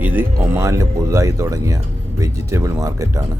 ഇത് ഒമാനിൽ പുതുതായി തുടങ്ങിയ വെജിറ്റബിൾ മാർക്കറ്റാണ്.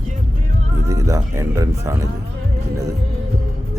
ഇത് ഇതാ എൻട്രൻസ് ആണ് ഇത്. ഇതിന്റെത്.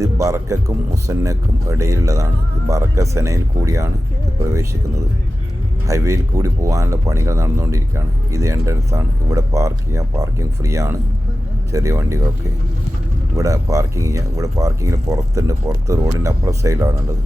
ഇത് ബറക്കക്കും മുസന്നക്കും ഇടയിലുള്ളതാണ്. ഇത് ബറക്ക സെനയിൽ കൂടിയാണ് ഇത് പ്രവേശിക്കുന്നത്. ഹൈവേയിൽ കൂടി പോകാനുള്ള പണികൾ നടന്നുകൊണ്ടിരിക്കുകയാണ്. ഇത് എൻട്രൻസ് ആണ്. ഇവിടെ പാർക്ക് ചെയ്യാം. പാർക്കിംഗ് ഫ്രീ ആണ്. ചെറിയ വണ്ടികളൊക്കെ. ഇവിടെ പാർക്കിംഗ് ചെയ്യാം. ഇവിടെ പാർക്കിങ്ങിന് പുറത്തുണ്ട്. പുറത്ത് റോഡിന്റെ അപ്പുറ സൈഡിലാണുള്ളത്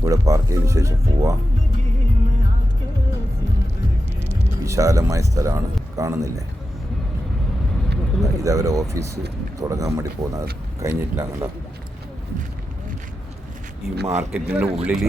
ഇവിടെ പാർക്ക് ചെയ്തതിന് ശേഷം പോവാം. വിശാലമായ സ്ഥലമാണ് കാണുന്നില്ലേ? ഇത് അവരെ ഓഫീസ് തുടങ്ങാൻ വേണ്ടി പോകുന്നത് കഴിഞ്ഞിട്ടില്ല കണ്ടോ? ഈ മാർക്കറ്റിന്റെ ഉള്ളിൽ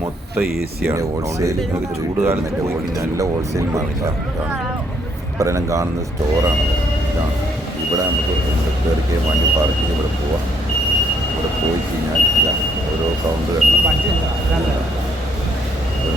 മൊത്തം എ സിയാണ് ഹോൾസെയിൽ ചൂട് കാലത്ത് പോയി നല്ല ഹോൾസെയിൽ മാർക്കറ്റാണ് ഇപ്പറെല്ലാം കാണുന്ന സ്റ്റോറാണ് ഇതാണ്. ഇവിടെ നമുക്ക് ഇവിടെ കയറി വണ്ടി വേണ്ടി പാർക്ക് ഇവിടെ പോവാം. ഇവിടെ പോയി കഴിഞ്ഞാൽ ഇതാ ഓരോ കൗണ്ടർ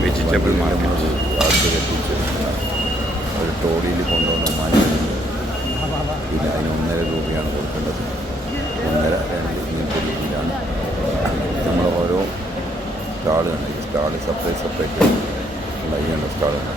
വെജിറ്റബിൾ മാർക്കറ്റ് കെട്ടിച്ച് ഒരു ടോളിയിൽ കൊണ്ടുവന്ന് മാറ്റി. പിന്നെ അതിന് ഒന്നര രൂപയാണ് കൊടുക്കേണ്ടത്. ഒന്നര രണ്ട് ഇങ്ങനത്തെ രീതിയിലാണ്. നമ്മൾ ഓരോ സ്റ്റാളുണ്ട് ഈ സ്റ്റാൾ സെപ്പറേറ്റ് സെപ്പറേറ്റ് ഉള്ള ഈ ഉണ്ട് സ്റ്റാളുണ്ട്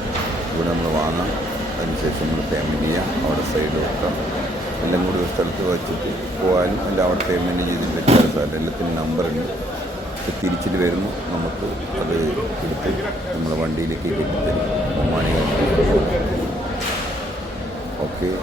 ഇവിടെ നമ്മൾ വാങ്ങാം. അതിനുശേഷം നമ്മൾ പേയ്മെന്റ് ചെയ്യാം. അവിടെ സൈഡ് വെക്കാം. എല്ലാം കൂടി ഒരു സ്ഥലത്ത് വെച്ചിട്ട് പോകാനും അല്ല അവിടെ പേയ്മെന്റ് ചെയ്തിട്ട് വെച്ചാൽ സാറിന്റെ എല്ലാത്തിനും നമ്പറുണ്ട് തിരിച്ചിട്ട് വരുമ്പോൾ നമുക്ക് അത് എടുത്ത് നമ്മളെ വണ്ടിയിലേക്ക് കെട്ടിത്തരും. ഒമാനികൾ இருக்குது